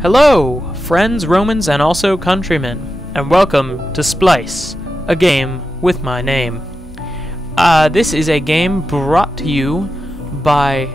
Hello, friends, Romans, and also countrymen, and welcome to Splice, a game with my name. Uh, this is a game brought to you by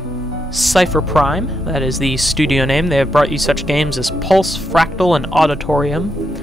Cipher Prime, that is the studio name. They have brought you such games as Pulse, Fractal, and Auditorium.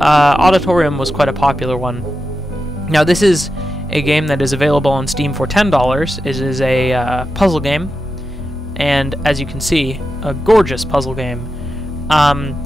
Uh, Auditorium was quite a popular one. Now, this is a game that is available on Steam for $10. It is a uh, puzzle game, and as you can see, a gorgeous puzzle game. Um,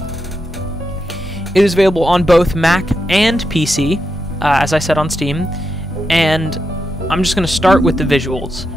it is available on both Mac and PC, uh, as I said on Steam, and I'm just going to start with the visuals.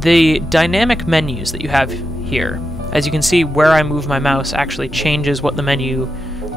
The dynamic menus that you have here, as you can see, where I move my mouse actually changes what the menu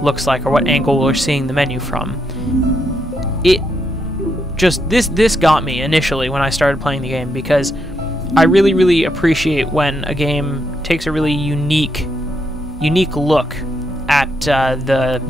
looks like or what angle we're seeing the menu from. It just this this got me initially when I started playing the game because I really really appreciate when a game takes a really unique unique look at uh, the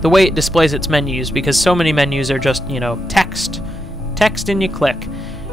the way it displays its menus because so many menus are just you know text text and you click.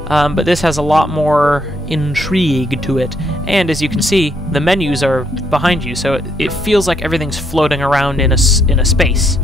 Um, but this has a lot more intrigue to it. And as you can see the menus are behind you so it, it feels like everything's floating around in a, in a space.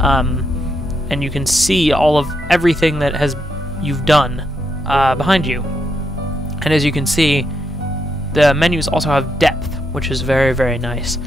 Um, and you can see all of everything that has you've done uh, behind you. And as you can see the menus also have depth which is very, very nice.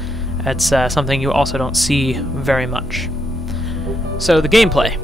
It's uh, something you also don't see very much. So the gameplay.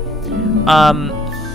Um,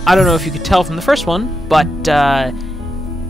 I don't know if you could tell from the first one, but uh,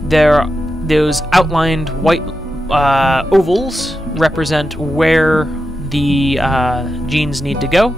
there, those outlined white uh, ovals represent where the uh, genes need to go,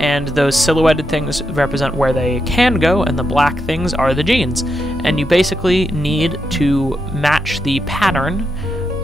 and those silhouetted things represent where they can go, and the black things are the genes. And you basically need to match the pattern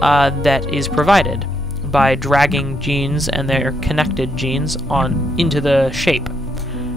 uh, that is provided by dragging genes and their connected genes on into the shape.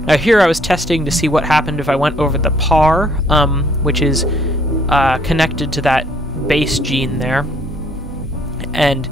Now here I was testing to see what happened if I went over the par, um, which is uh, connected to that base gene there, and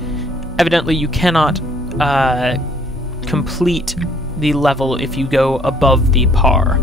evidently you cannot uh, complete the level if you go above the par.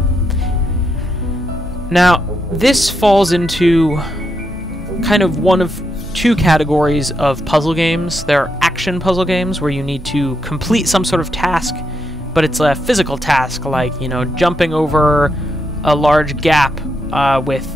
Now this falls into kind of one of two categories of puzzle games. There are action puzzle games where you need to complete some sort of task, but it's a physical task, like, you know, jumping over a large gap uh, with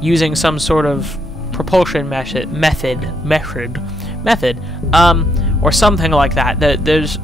using some sort of propulsion method, method, method, method, um, or something like that. There's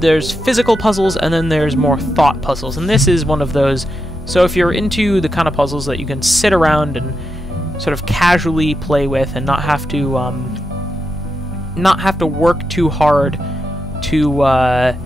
there's physical puzzles and then there's more thought puzzles, and this is one of those. So if you're into the kind of puzzles that you can sit around and sort of casually play with and not have to um, not have to work too hard to uh,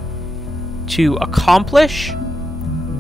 to accomplish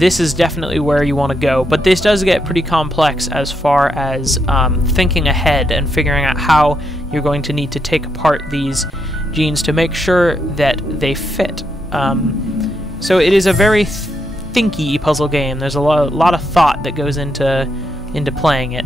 this is definitely where you want to go. But this does get pretty complex as far as um, thinking ahead and figuring out how you're going to need to take apart these genes to make sure that they fit. Um, so it is a very th thinky puzzle game. There's a lot, a lot of thought that goes into into playing it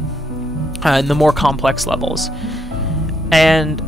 uh, in the more complex levels. And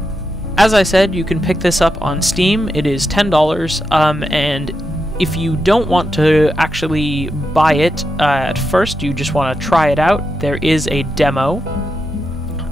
as I said, you can pick this up on Steam. It is $10, um, and if you don't want to actually buy it uh, at first, you just want to try it out, there is a demo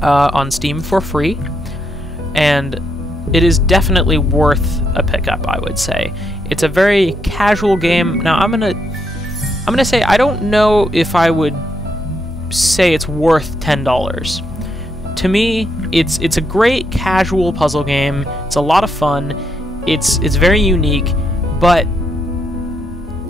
uh, on Steam for free, and it is definitely worth a pickup, I would say. It's a very casual game. Now, I'm gonna, I'm gonna say I don't know if I would say it's worth $10. To me, it's it's a great casual puzzle game. It's a lot of fun. It's it's very unique, but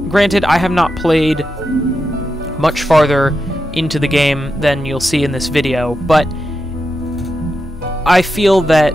granted, I have not played much farther into the game than you'll see in this video, but I feel that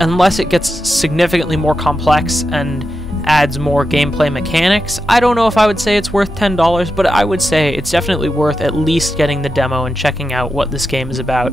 unless it gets significantly more complex and adds more gameplay mechanics. I don't know if I would say it's worth $10, but I would say it's definitely worth at least getting the demo and checking out what this game is about,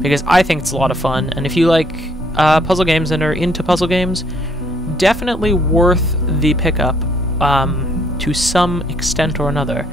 because I think it's a lot of fun, and if you like uh, puzzle games and are into puzzle games, definitely worth the pickup um, to some extent or another.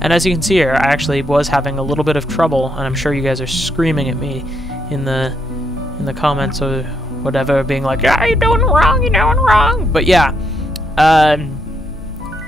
And as you can see here, I actually was having a little bit of trouble, and I'm sure you guys are screaming at me in the in the comments or whatever, being like, "Ah, you're doing wrong, you're doing wrong." But yeah, um,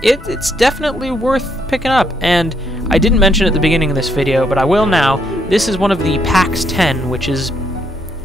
it, it's definitely worth picking up. And I didn't mention at the beginning of this video, but I will now. This is one of the PAX 10, which is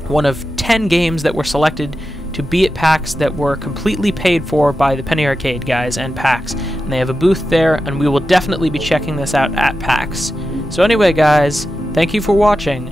one of 10 games that were selected to be at PAX that were completely paid for by the Penny Arcade guys and PAX. And they have a booth there, and we will definitely be checking this out at PAX. So anyway, guys, thank you for watching,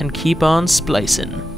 and keep on splicing.